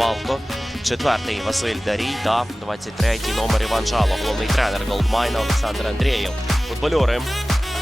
Рибалко. Четвертий Василь Дарій та 23-й номер Іван Жало. Головний тренер Голдмайна Олександр Андрієв. Футбольори.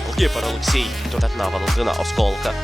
Голкіпер Олексій. Тотетна Валентина Осколка.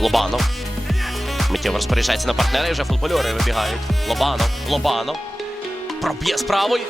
Лобанов. Миттєво розпоряджається на партнера і вже футбольори вибігають. Лобанов. Лобанов. Проб'є з правої.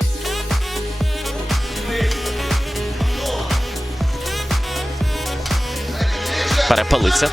Перепалиться.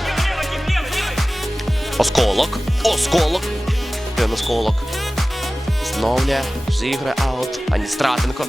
Осколок. Осколок. Один осколок. Зновлює. Зіграє аут. Ані Стратенко.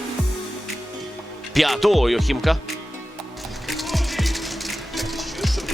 П'ятою Хімка.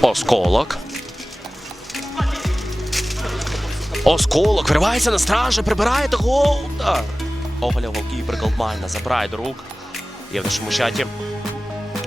Осколок. Осколок виривається на стражі, прибирає того. Оголя голкіпер Голдмайна забирає до рук. Є в нашому чаті.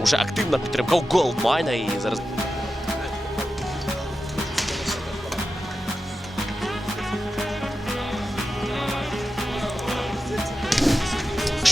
Уже активна підтримка у Голдмайна і зараз.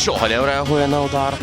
Щоголєв реагує на удар.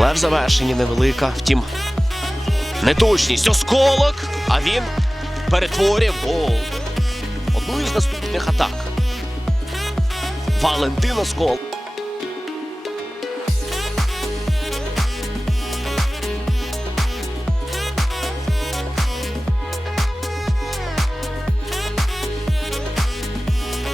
Лев завершені невелика, втім. Неточність осколок, а він перетворює гол. Одну із наступних атак. Валентин Оскол.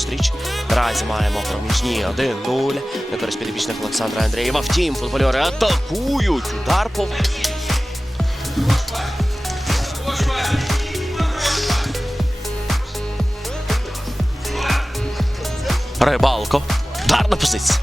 Зустріч. Наразі маємо проміжні 1-0 на користь підопічних Олександра Андрієва. Втім, футбольори атакують. Удар по Рибалко. Ударна позиція.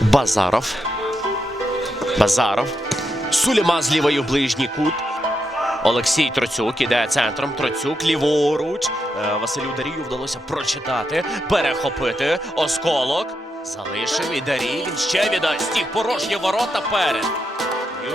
Базаров. Базаров. Суліма з лівою ближній кут. Олексій Троцюк іде центром. Троцюк ліворуч. Е, Василю Дарію вдалося прочитати, перехопити. Осколок. Залишив і Дарій. Він ще віддасть їх порожні ворота перед.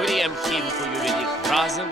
Юрієм Хімкою від їх разом.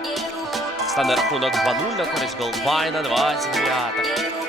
Стане рахунок 2-0 на користь Голбайна 29.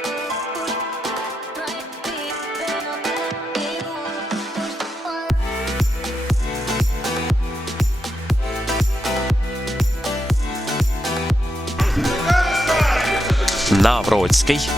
Навроцький.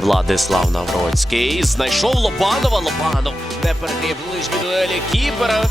Владислав Навроцький. Знайшов Лобанова. Лобанов не перегрів ближні дуелі Кіпера.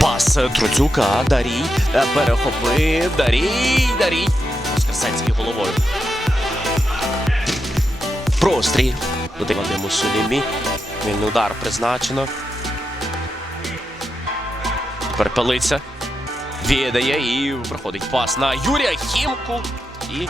Пас Труцюка. Дарій. Перехопив. Дарій. Дарій. Воскресенський головою. Прострій. Буде Вадиму Сулімі. Він удар призначено. Перепалиться. Віддає і проходить пас на Юрія Хімку і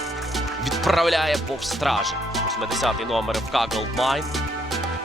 відправляє повз стражі. 80-й номер ФК Голдмайн.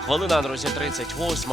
Хвилина, друзі, 38.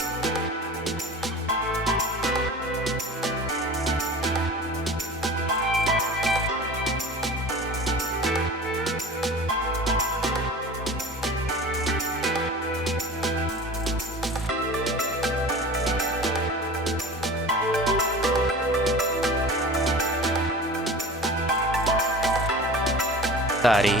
Дарій.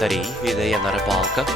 Дарій віддає на рибалка.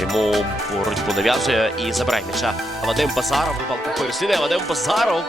Йому боротьбу нав'язує і забирає м'яча. Вадим Базаров, рибалку переслідує. Вадим Базаров.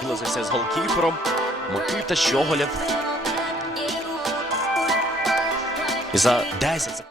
Зблизився з голкіпером. Микита Щоголєв. І за 10 секунд.